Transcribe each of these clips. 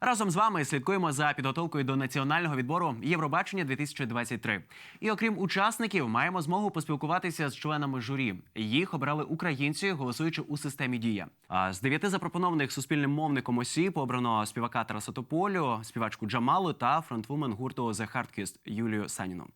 Разом з вами слідкуємо за підготовкою до національного відбору Євробачення 2023. І окрім учасників, маємо змогу поспілкуватися з членами журі. Їх обрали українці, голосуючи у системі Дія. А з дев'яти запропонованих суспільним мовником осіб обрано співака Тараса Тополю, співачку Джамалу та фронтвумен гурту The Hardkist Юлію Саніну.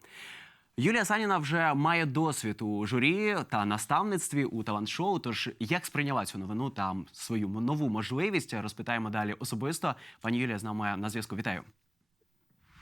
Юлія Саніна вже має досвід у журі та наставництві у талант-шоу. Тож як сприйняла цю новину та свою нову можливість, розпитаємо далі особисто. Пані Юлія з нами на зв'язку. Вітаю.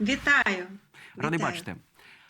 Вітаю. Радий Вітаю. бачити.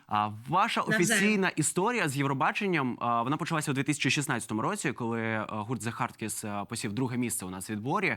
А ваша офіційна історія з Євробаченням вона почалася у 2016 році, коли гурт The Hardkiss посів друге місце у нас в відборі.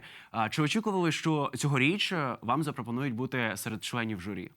Чи очікували, що цьогоріч вам запропонують бути серед членів журі?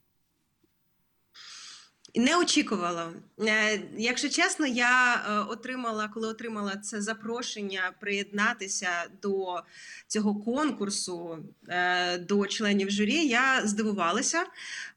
Не очікувала. Е, Якщо чесно, я е, отримала, коли отримала це запрошення приєднатися до цього конкурсу е, до членів журі, я здивувалася,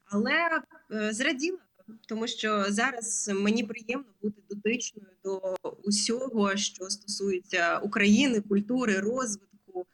але зраділа, тому що зараз мені приємно бути дотичною до усього, що стосується України, культури, розвитку.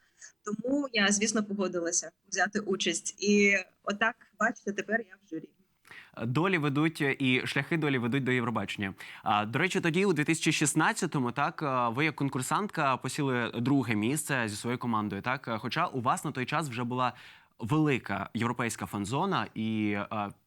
Тому я, звісно, погодилася взяти участь. І отак, бачите, тепер я в журі. Долі ведуть е, і шляхи долі ведуть до Євробачення. А до речі, тоді у 2016-му, так е, ви як конкурсантка посіли друге місце зі своєю командою. Так, Е, хоча у вас на той час вже була велика європейська фан-зона і.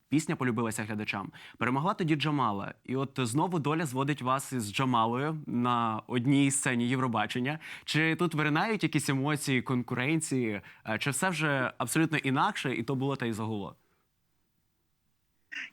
Пісня полюбилася глядачам. Перемогла тоді Джамала. І от знову доля зводить вас із Джамалою на одній сцені Євробачення. Чи тут виринають якісь емоції, конкуренції? Чи все вже абсолютно інакше, і то було та й загуло?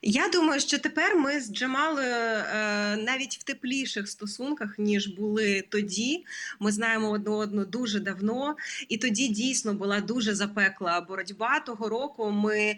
Я думаю, що тепер ми з Джамалою е, навіть в тепліших стосунках ніж були тоді. Ми знаємо одну одну дуже давно, і тоді дійсно була дуже запекла боротьба. Того року ми е,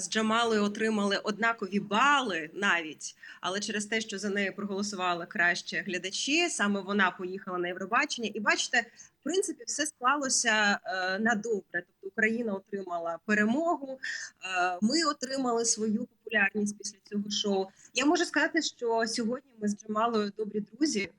з Джамалою отримали однакові бали навіть, але через те, що за нею проголосували краще глядачі, саме вона поїхала на Євробачення. І бачите, принципі, все склалося е, на добре. Тобто Україна отримала перемогу. Е, Ми отримали свою популярність після цього шоу. Я можу сказати, що сьогодні ми з Джамалою добрі друзі.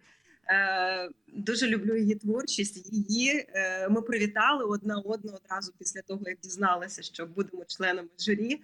Е, Дуже люблю її творчість. Її ми привітали одна одну одразу після того, як дізналися, що будемо членами журі.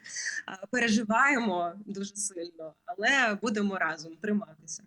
Переживаємо дуже сильно, але будемо разом триматися.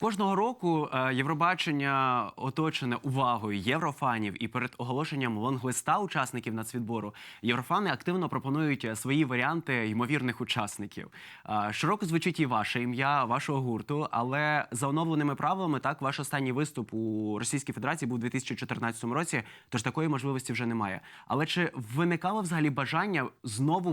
Кожного року е, Євробачення оточене увагою єврофанів, і перед оголошенням лонглиста учасників нацвідбору єврофани активно пропонують е, свої варіанти ймовірних учасників. Е, Широко звучить і ваше ім'я, вашого гурту, але за оновленими правилами, так ваш останній виступ у Російській Федерації був у 2014 році, тож такої можливості вже немає. Але чи виникало взагалі бажання знову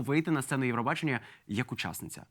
вийти на сцену Євробачення як учасниця?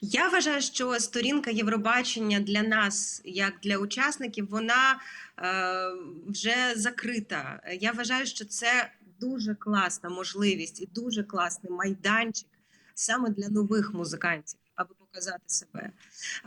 Я вважаю, що сторінка Євробачення для нас, як для учасників, вона е, вже закрита. Я вважаю, що це дуже класна можливість і дуже класний майданчик саме для нових музикантів, аби показати себе.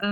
Е,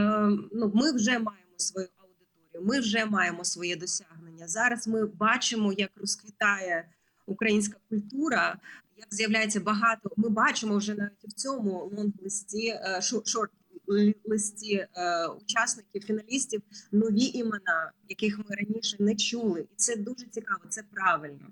ну, ми вже маємо свою аудиторію, ми вже маємо своє досягнення. Зараз ми бачимо, як розквітає українська культура. Як з'являється багато, ми бачимо вже навіть в цьому лонг-листі, е, шорт-листі е, учасників, фіналістів нові імена, яких ми раніше не чули, і це дуже цікаво, це правильно.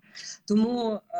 Тому е,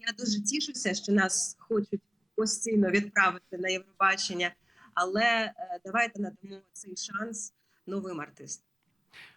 я дуже тішуся, що нас хочуть постійно відправити на Євробачення, але давайте надамо цей шанс новим артистам.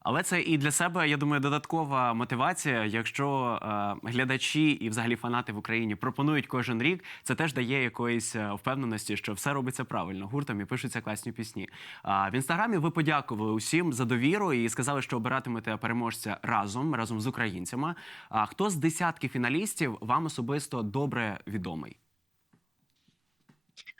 Але це і для себе, я думаю, додаткова мотивація. Якщо е, глядачі і взагалі фанати в Україні пропонують кожен рік, це теж дає якоїсь е, впевненості, що все робиться правильно гуртом і пишуться класні пісні. А в інстаграмі ви подякували усім за довіру і сказали, що обиратимете переможця разом разом з українцями. А хто з десятки фіналістів вам особисто добре відомий?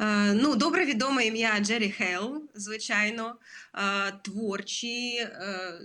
Е, Ну, добре відоме ім'я Джері Хейл, звичайно, е, творчі, е,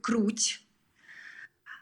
круть.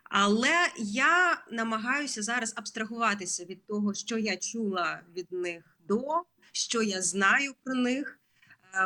Але я намагаюся зараз абстрагуватися від того, що я чула від них до, що я знаю про них.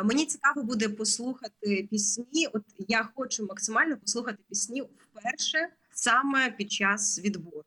Мені цікаво буде послухати пісні. От я хочу максимально послухати пісні вперше саме під час відбору.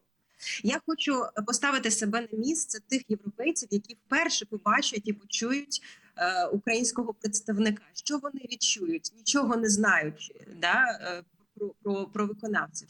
Я хочу поставити себе на місце тих європейців, які вперше побачать і почують е, українського представника. Що вони відчують, нічого не знаючи да, е, про, про, про виконавців.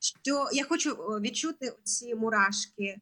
що я хочу е, відчути ці мурашки, е,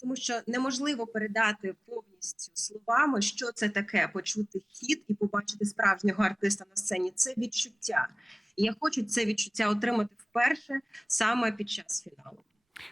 тому що неможливо передати повністю словами, що це таке, почути хіт і побачити справжнього артиста на сцені. Це відчуття. І я хочу це відчуття отримати вперше саме під час фіналу.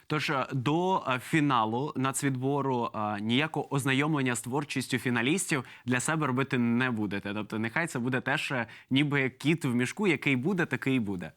Тож е, до е, фіналу нацвідбору е, ніякого ознайомлення з творчістю фіналістів для себе робити не будете. Тобто, нехай це буде теж ніби кіт в мішку, який буде, такий буде.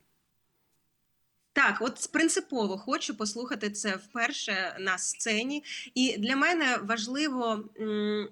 Так, от принципово хочу послухати це вперше на сцені, і для мене важливо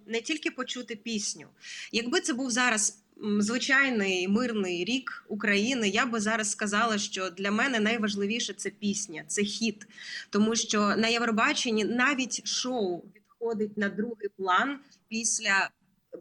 не тільки почути пісню. Якби це був зараз звичайний мирний рік України, я би зараз сказала, що для мене найважливіше це пісня, це хіт, тому що на Євробаченні навіть шоу відходить на другий план після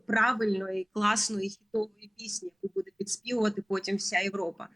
правильної, класної хітової пісні, яку буде підспівувати потім вся Європа.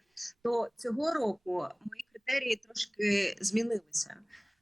То цього року мої критерії трошки змінилися,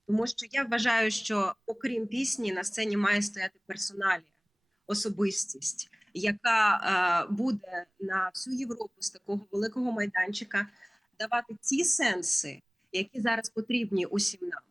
тому що я вважаю, що окрім пісні на сцені має стояти персоналія, особистість, яка е, буде на всю Європу з такого великого майданчика давати ті сенси, які зараз потрібні усім нам.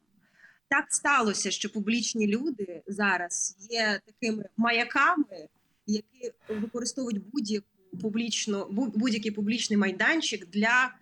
Так сталося, що публічні люди зараз є такими маяками, які використовують будь-яку публічну будь-який публічний майданчик для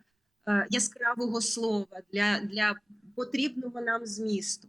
е, яскравого слова, для, для потрібного нам змісту.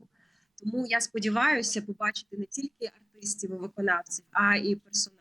Тому я сподіваюся побачити не тільки артистів і виконавців, а і персоналі.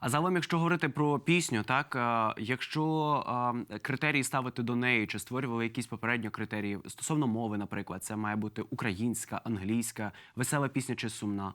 А загалом, якщо говорити про пісню, так е, якщо е, критерії ставити до неї, чи створювали якісь попередньо критерії стосовно мови, наприклад, це має бути українська, англійська, весела пісня чи сумна.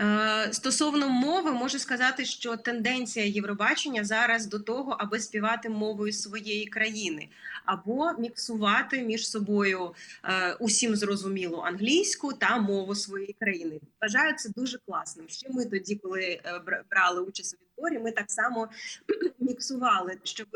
Е, Стосовно мови, можу сказати, що тенденція Євробачення зараз до того, аби співати мовою своєї країни, або міксувати між собою е, усім зрозумілу англійську та мову своєї країни. Вважаю це дуже класним. Ще ми тоді, коли е, брали участь у відборі, ми так само міксували, щоб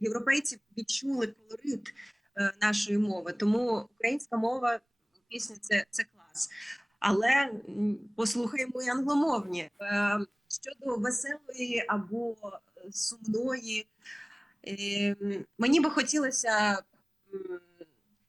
європейці відчули колорит нашої мови. Тому українська мова пісня це, це клас. Але м, послухаємо і англомовні. Е, Щодо веселої або е, сумної, е, мені би хотілося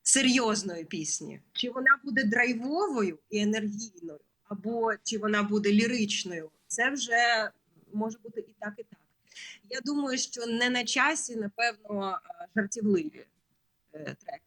серйозної пісні. Чи вона буде драйвовою і енергійною, або чи вона буде ліричною, це вже може бути і так, і так. Я думаю, що не на часі, напевно, е, жартівливі е, треки.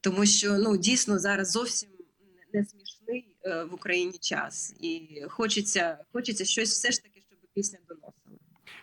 Тому що ну, дійсно зараз зовсім не смішний е, в Україні час, і хочеться, хочеться щось все ж таки, щоб пісня доносила.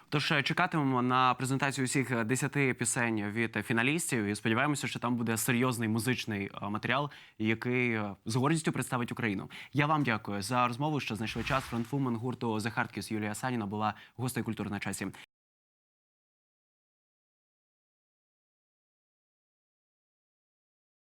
Тож е, чекатимемо на презентацію всіх 10 пісень від фіналістів і сподіваємося, що там буде серйозний музичний е, матеріал, який е, з гордістю представить Україну. Я вам дякую за розмову, що знайшли час. Фронтфумен гурту The Hardkiss Юлія Саніна була гостею культури на часі.